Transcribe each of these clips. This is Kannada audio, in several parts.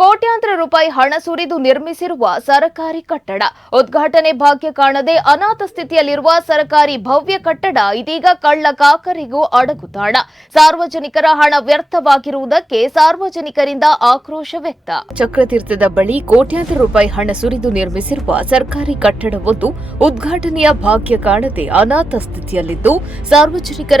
ಕೋಟ್ಯಾಂತರ ರೂಪಾಯಿ ಹಣ ಸುರಿದು ನಿರ್ಮಿಸಿರುವ ಸರ್ಕಾರಿ ಕಟ್ಟಡ. ಉದ್ಘಾಟನೆ ಭಾಗ್ಯ ಕಾಣದೆ ಅನಾಥ ಸ್ಥಿತಿಯಲ್ಲಿರುವ ಸರ್ಕಾರಿ ಭವ್ಯ ಕಟ್ಟಡ ಇದೀಗ ಕಳ್ಳ ಕಾಕರಿಗೂ ಅಡಗುತಾಣ ಸಾರ್ವಜನಿಕರ ಹಣ ವ್ಯರ್ಥವಾಗಿರುವುದಕ್ಕೆ ಸಾರ್ವಜನಿಕರಿಂದ ಆಕ್ರೋಶ ವ್ಯಕ್ತ. ಚಕ್ರತೀರ್ಥದ ಬಳಿ ಕೋಟ್ಯಾಂತರ ರೂಪಾಯಿ ಹಣ ಸುರಿದು ನಿರ್ಮಿಸಿರುವ ಸರ್ಕಾರಿ ಕಟ್ಟಡವೊಂದು ಉದ್ಘಾಟನೆಯ ಭಾಗ್ಯ ಕಾಣದೆ ಅನಾಥ ಸ್ಥಿತಿಯಲ್ಲಿದ್ದು, ಸಾರ್ವಜನಿಕರ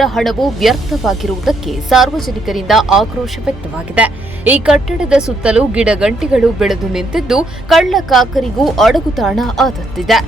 ಹಣವು ವ್ಯರ್ಥವಾಗಿರುವುದಕ್ಕೆ ಸಾರ್ವಜನಿಕರಿಂದ ಆಕ್ರೋಶ ವ್ಯಕ್ತವಾಗಿದೆ. ಈ ಕಟ್ಟಡದ ಸುತ್ತಲೂ ಗಿಡಗಂಟಿಗಳು ಬೆಳೆದು ನಿಂತಿದ್ದು ಕಳ್ಳ ಕಾಕರಿಗೂ ಅಡಗುತಾಣ ಆದಂತಿದೆ.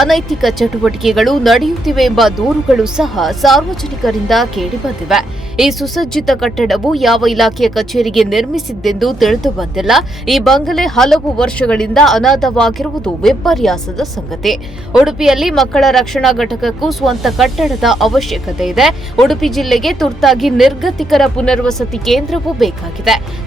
ಅನೈತಿಕ ಚಟುವಟಿಕೆಗಳು ನಡೆಯುತ್ತಿವೆ ಎಂಬ ದೂರುಗಳು ಸಹ ಸಾರ್ವಜನಿಕರಿಂದ ಕೇಳಿಬಂದಿವೆ. ಈ ಸುಸಜ್ಜಿತ ಕಟ್ಟಡವು ಯಾವ ಇಲಾಖೆಯ ಕಚೇರಿಗೆ ನಿರ್ಮಿಸಿದ್ದೆಂದು ತಿಳಿದು ಬಂದಿಲ್ಲ. ಈ ಬಂಗಲೆ ಹಲವು ವರ್ಷಗಳಿಂದ ಅನಾಥವಾಗಿರುವುದು ವಿಪರ್ಯಾಸದ ಸಂಗತಿ. ಉಡುಪಿಯಲ್ಲಿ ಮಕ್ಕಳ ರಕ್ಷಣಾ ಘಟಕಕ್ಕೂ ಸ್ವಂತ ಕಟ್ಟಡದ ಅವಶ್ಯಕತೆ ಇದೆ. ಉಡುಪಿ ಜಿಲ್ಲೆಗೆ ತುರ್ತಾಗಿ ನಿರ್ಗತಿಕರ ಪುನರ್ವಸತಿ ಕೇಂದ್ರವೂ ಬೇಕಾಗಿದೆ.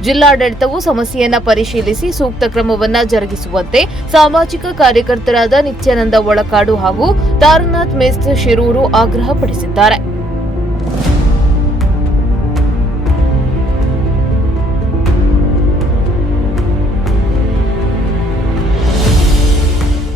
ಜಿಲ್ಲಾಡಳಿತವು ಸಮಸ್ಯೆಯನ್ನ ಪರಿಶೀಲಿಸಿ ಸೂಕ್ತ ಕ್ರಮವನ್ನು ಜರುಗಿಸುವಂತೆ ಸಾಮಾಜಿಕ ಕಾರ್ಯಕರ್ತರಾದ ನಿತ್ಯಾನಂದ ಒಳಕಾಡು ಹಾಗೂ ತಾರನಾಥ್ ಮೇಸ್ತ ಶಿರೂರು ಆಗ್ರಹಪಡಿಸಿದ್ದಾರೆ.